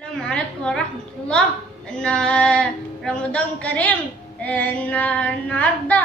السلام عليكم ورحمة الله. إن آه، رمضان كريم آه، إن آه، النهاردة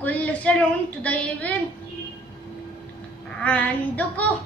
كل سنة وأنتم طيبين. عندكم؟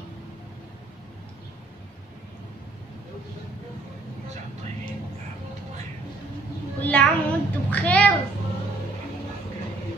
كل عام وأنتم بخير.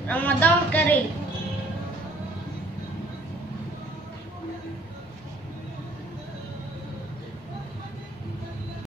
رمضان كريم.